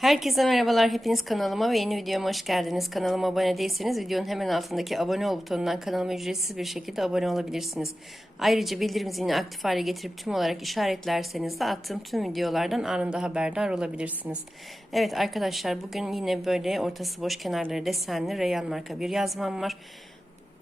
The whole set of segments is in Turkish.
Herkese merhabalar. Hepiniz kanalıma ve yeni videoma hoş geldiniz. Kanalıma abone değilseniz videonun hemen altındaki abone ol butonundan kanalıma ücretsiz bir şekilde abone olabilirsiniz. Ayrıca bildirim zilini aktif hale getirip tüm olarak işaretlerseniz de attığım tüm videolardan anında haberdar olabilirsiniz. Evet arkadaşlar bugün yine böyle ortası boş kenarları desenli Reyhan marka bir yazmam var.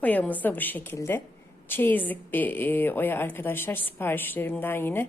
Oyamız da bu şekilde. Çeyizlik bir e, oya arkadaşlar siparişlerimden yine.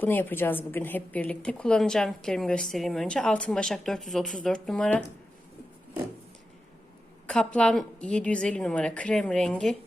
Bunu yapacağız bugün hep birlikte. Kullanacağım iplerimi göstereyim önce. Altın Başak 434 numara. Kaplan 750 numara krem rengi.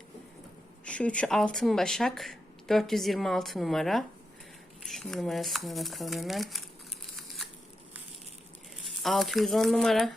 Şu üçü Altın Başak 426 numara. Şu numarasına bakalım hemen. 610 numara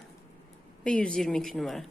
ve 122 numara.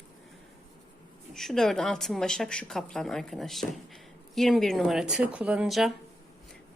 Şu dördü Altın Başak, şu Kaplan arkadaşlar. 21 numara tığ kullanacağım.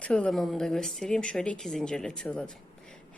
Tığlamamı da göstereyim. Şöyle iki zincirle tığladım.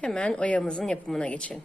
Hemen oyamızın yapımına geçelim.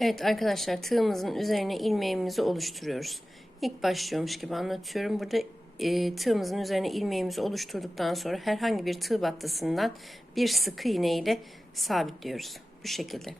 Evet arkadaşlar tığımızın üzerine ilmeğimizi oluşturuyoruz. İlk başlıyormuş gibi anlatıyorum. Burada e, tığımızın üzerine ilmeğimizi oluşturduktan sonra herhangi bir tığ battısından bir sık iğne ile sabitliyoruz. Bu şekilde.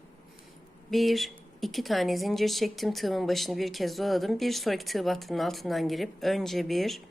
Bir, iki tane zincir çektim. Tığımın başını bir kez doladım. Bir sonraki tığ battının altından girip önce bir,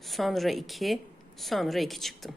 sonra iki, Sonra 2 çıktım.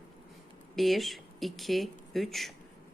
1, 2, 3,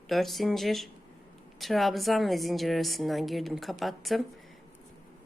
4 zincir. Trabzan ve zincir arasından girdim kapattım.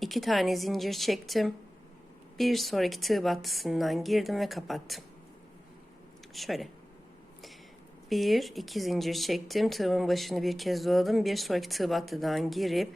2 tane zincir çektim. Bir sonraki tığ battısından girdim ve kapattım. Şöyle. 1, 2 zincir çektim. Tığımın başını bir kez doladım. Bir sonraki tığ battıdan girip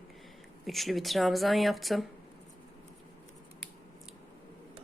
üçlü bir trabzan yaptım.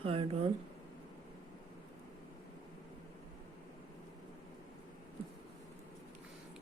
Pardon.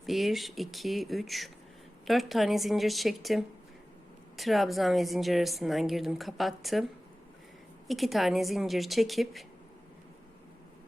1, 2, 3, 4 tane zincir çektim. Trabzan ve zincir arasından girdim kapattım. 2 tane zincir çekip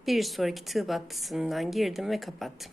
bir sonraki tığ battısından girdim ve kapattım.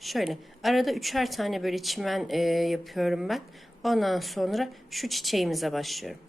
Şöyle arada üçer tane böyle çimen e, yapıyorum ben. Ondan sonra şu çiçeğimize başlıyorum.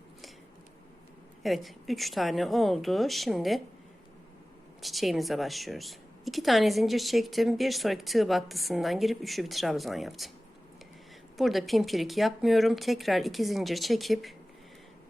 Evet 3 tane oldu. Şimdi çiçeğimize başlıyoruz. İki tane zincir çektim. Bir sonraki tığ battısından girip üçlü bir trabzan yaptım. Burada pimpirik yapmıyorum. Tekrar iki zincir çekip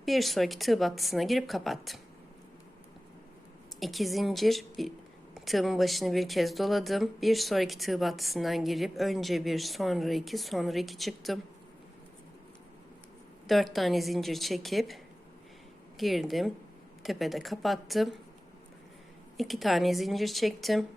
bir sonraki tığ battısına girip kapattım. İki zincir bir, tığımın başını bir kez doladım. Bir sonraki tığ battısından girip önce bir sonra iki sonra iki çıktım. Dört tane zincir çekip girdim. Tepede kapattım. İki tane zincir çektim.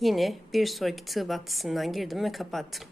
Yine bir sonraki tığ battısından girdim ve kapattım.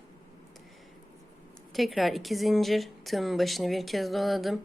Tekrar iki zincir tığımın başını bir kez doladım.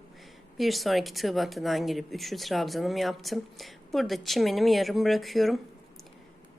Bir sonraki tığ battıdan girip üçlü trabzanımı yaptım. Burada çimenimi yarım bırakıyorum.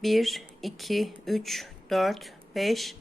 1, 2, 3, 4, 5,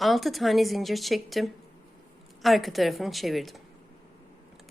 6 tane zincir çektim. Arka tarafını çevirdim.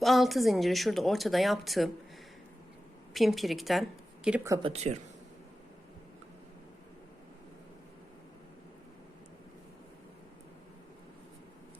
Bu 6 zinciri şurada ortada yaptığım pimpirikten girip kapatıyorum.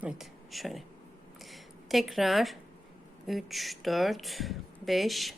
Evet şöyle. Tekrar 3, 4, 5,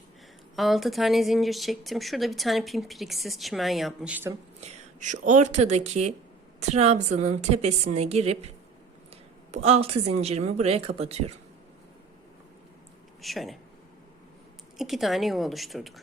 6 tane zincir çektim. Şurada bir tane pimpiriksiz çimen yapmıştım. Şu ortadaki trabzanın tepesine girip bu 6 zincirimi buraya kapatıyorum. Şöyle. İki tane yuva oluşturduk.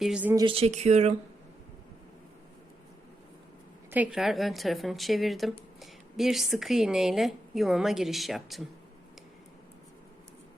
Bir zincir çekiyorum. Tekrar ön tarafını çevirdim bir sık iğne ile yuvama giriş yaptım.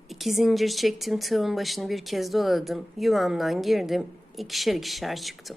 İki zincir çektim tığımın başını bir kez doladım. Yuvamdan girdim. ikişer ikişer çıktım.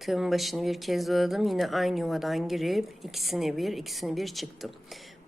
Tığımın başını bir kez doladım. Yine aynı yuvadan girip ikisini bir ikisini bir çıktım.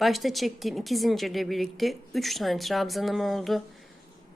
Başta çektiğim iki zincirle birlikte üç tane trabzanım oldu.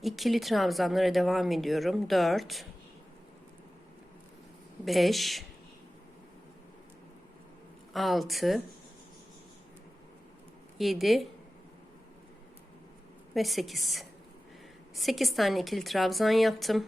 İkili trabzanlara devam ediyorum. Dört, beş, altı. 7 ve 8. 8 tane ikili trabzan yaptım.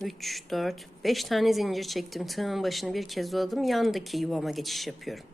3, 4, 5 tane zincir çektim. Tığımın başını bir kez doladım. Yandaki yuvama geçiş yapıyorum.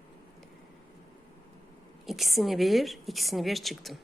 İkisini bir, ikisini bir çıktım.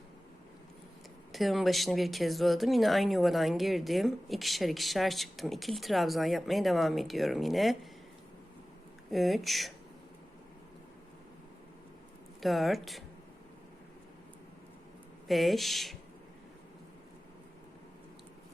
Tığımın başını bir kez doladım. Yine aynı yuvadan girdim. İkişer ikişer çıktım. İkili trabzan yapmaya devam ediyorum yine. 3 4 5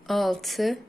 6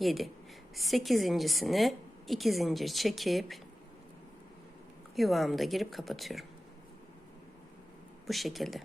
7 8.sini 2 zincir çekip yuvamda girip kapatıyorum. Bu şekilde.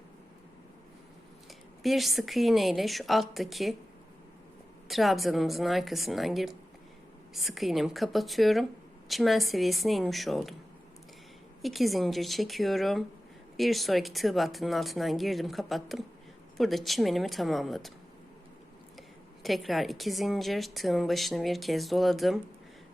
Bir sık iğne ile şu alttaki trabzanımızın arkasından girip sık iğnemi kapatıyorum. Çimen seviyesine inmiş oldum. 2 zincir çekiyorum. Bir sonraki tığ battının altından girdim, kapattım. Burada çimenimi tamamladım. Tekrar 2 zincir, tığımın başını bir kez doladım.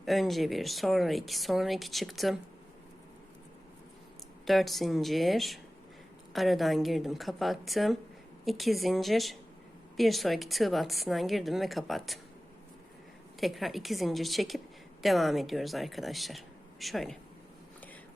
Önce bir, sonra iki, sonra iki çıktım. 4 zincir. Aradan girdim, kapattım. 2 zincir. Bir sonraki tığ battısından girdim ve kapattım. Tekrar 2 zincir çekip devam ediyoruz arkadaşlar. Şöyle.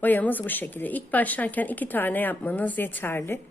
Oyamız bu şekilde. İlk başlarken iki tane yapmanız yeterli.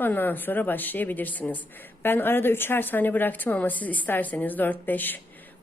Ondan sonra başlayabilirsiniz. Ben arada üçer tane bıraktım ama siz isterseniz 4-5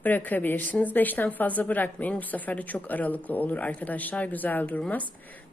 bırakabilirsiniz. 5'ten fazla bırakmayın. Bu sefer de çok aralıklı olur arkadaşlar. Güzel durmaz.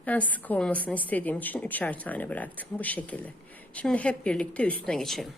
Ben sık olmasını istediğim için üçer tane bıraktım. Bu şekilde. Şimdi hep birlikte üstüne geçelim.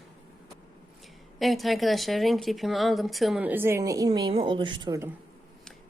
Evet arkadaşlar renkli ipimi aldım. Tığımın üzerine ilmeğimi oluşturdum.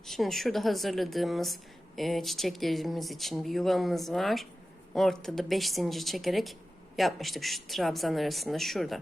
Şimdi şurada hazırladığımız e, çiçeklerimiz için bir yuvamız var. Ortada 5 zincir çekerek yapmıştık şu trabzan arasında şurada.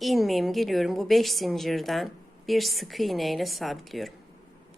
İlmeğim geliyorum bu 5 zincirden bir sık iğne ile sabitliyorum.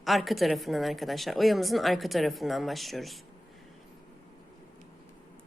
Arka tarafından arkadaşlar. Oyamızın arka tarafından başlıyoruz.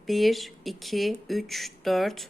1, 2, 3, 4,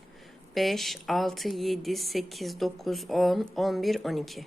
5, 6, 7, 8, 9, 10, 11, 12.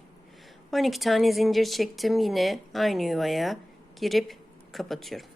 12 tane zincir çektim. Yine aynı yuvaya girip kapatıyorum.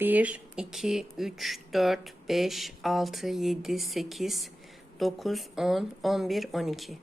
1, 2, 3, 4, 5, 6, 7, 8, 9, 10, 11, 12.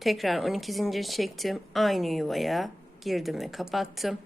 Tekrar 12 zincir çektim. Aynı yuvaya girdim ve kapattım.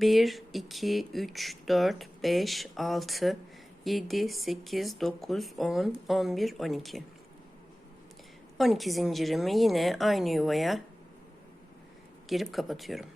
1, 2, 3, 4, 5, 6, 7, 8, 9, 10, 11, 12. 12 zincirimi yine aynı yuvaya girip kapatıyorum.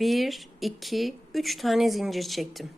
1, 2, 3 tane zincir çektim.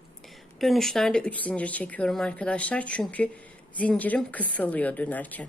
Dönüşlerde 3 zincir çekiyorum arkadaşlar. Çünkü zincirim kısalıyor dönerken.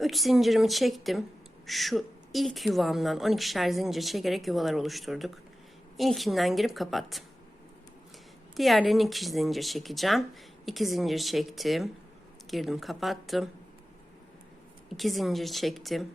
3 zincirimi çektim. Şu ilk yuvamdan 12'şer zincir çekerek yuvalar oluşturduk. İlkinden girip kapattım. Diğerlerini 2 zincir çekeceğim. 2 zincir çektim. Girdim kapattım. 2 zincir çektim.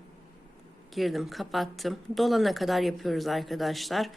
Girdim kapattım. Dolana kadar yapıyoruz arkadaşlar.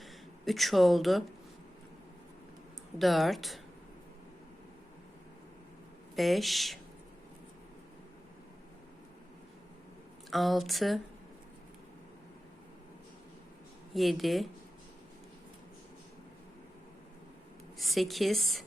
3 oldu. 4 5 6 7 8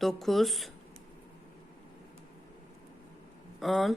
9 10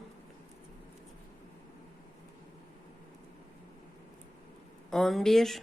11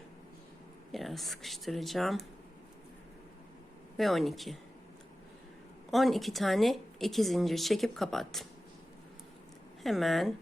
biraz sıkıştıracağım. Ve 12 12 tane iki zincir çekip kapattım. Hemen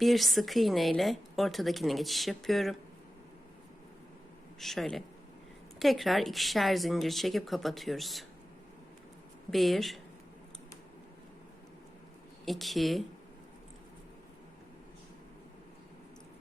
bir sık iğne ile ortadakine geçiş yapıyorum. Şöyle. Tekrar ikişer zincir çekip kapatıyoruz. 1 2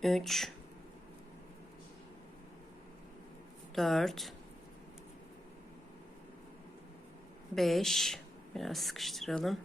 3 4 5 biraz sıkıştıralım.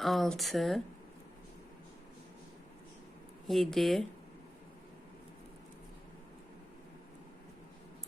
Altı, yedi,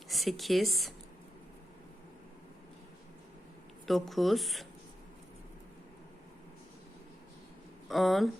sekiz, dokuz, on,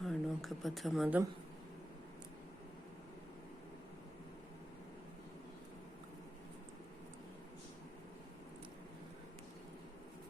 Pardon kapatamadım.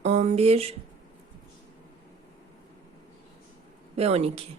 On bir ve on iki.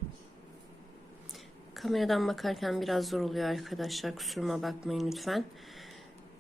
Kameradan bakarken biraz zor oluyor arkadaşlar. Kusuruma bakmayın lütfen.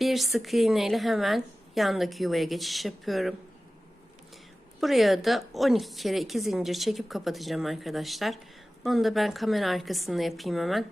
Bir sık iğne ile hemen yandaki yuvaya geçiş yapıyorum. Buraya da 12 kere 2 zincir çekip kapatacağım arkadaşlar. Onu da ben kamera arkasında yapayım hemen.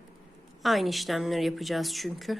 Aynı işlemleri yapacağız çünkü.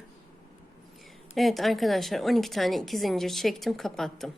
Evet arkadaşlar 12 tane 2 zincir çektim kapattım.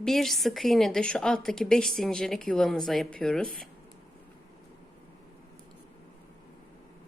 Bir sık iğne de şu alttaki 5 zincirlik yuvamıza yapıyoruz.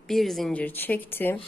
Bir zincir çektim.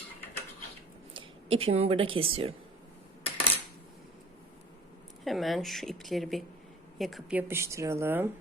İpimi burada kesiyorum. Hemen şu ipleri bir yakıp yapıştıralım.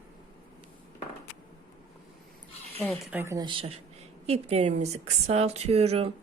Evet arkadaşlar iplerimizi kısaltıyorum.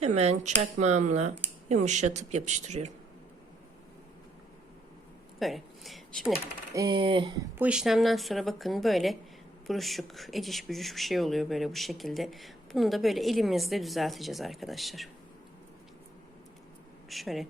Hemen çakmağımla yumuşatıp yapıştırıyorum. Böyle. Şimdi e, bu işlemden sonra bakın böyle buruşuk, eciş bücüş bir şey oluyor böyle bu şekilde. Bunu da böyle elimizle düzelteceğiz arkadaşlar. Şöyle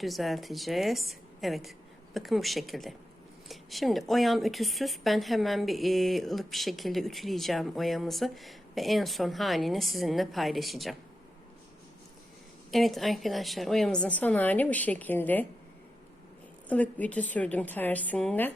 düzelteceğiz. Evet. Bakın bu şekilde. Şimdi oyam ütüsüz. Ben hemen bir e, ılık bir şekilde ütüleyeceğim oyamızı ve en son halini sizinle paylaşacağım. Evet arkadaşlar oyamızın son hali bu şekilde. Ilık bir ütü sürdüm tersinden.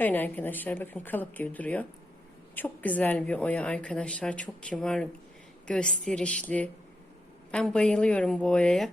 Böyle arkadaşlar bakın kalıp gibi duruyor. Çok güzel bir oya arkadaşlar. Çok kibar, gösterişli. Ben bayılıyorum bu oyaya.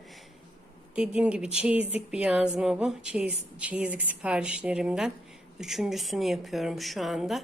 Dediğim gibi çeyizlik bir yazma bu. Çeyiz, çeyizlik siparişlerimden. Üçüncüsünü yapıyorum şu anda.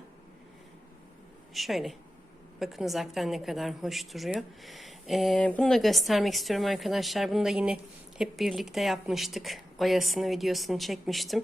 Şöyle. Bakın uzaktan ne kadar hoş duruyor. Ee, bunu da göstermek istiyorum arkadaşlar. Bunu da yine hep birlikte yapmıştık. Oyasını, videosunu çekmiştim.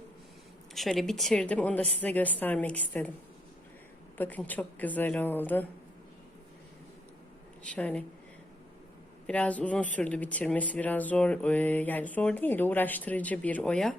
Şöyle bitirdim. Onu da size göstermek istedim. Bakın çok güzel oldu. Şöyle. Biraz uzun sürdü bitirmesi. Biraz zor e, yani zor değil de uğraştırıcı bir oya.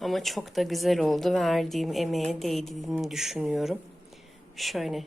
Ama çok da güzel oldu. Verdiğim emeğe değdiğini düşünüyorum. Şöyle.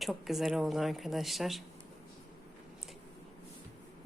Çok güzel oldu arkadaşlar.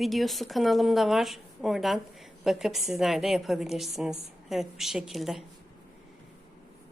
Videosu kanalımda var. Oradan bakıp sizler de yapabilirsiniz. Evet bu şekilde.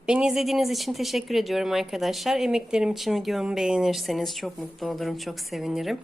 Beni izlediğiniz için teşekkür ediyorum arkadaşlar. Emeklerim için videomu beğenirseniz çok mutlu olurum, çok sevinirim.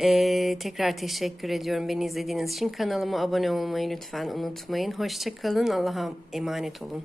Ee, tekrar teşekkür ediyorum beni izlediğiniz için. Kanalıma abone olmayı lütfen unutmayın. Hoşçakalın. Allah'a emanet olun.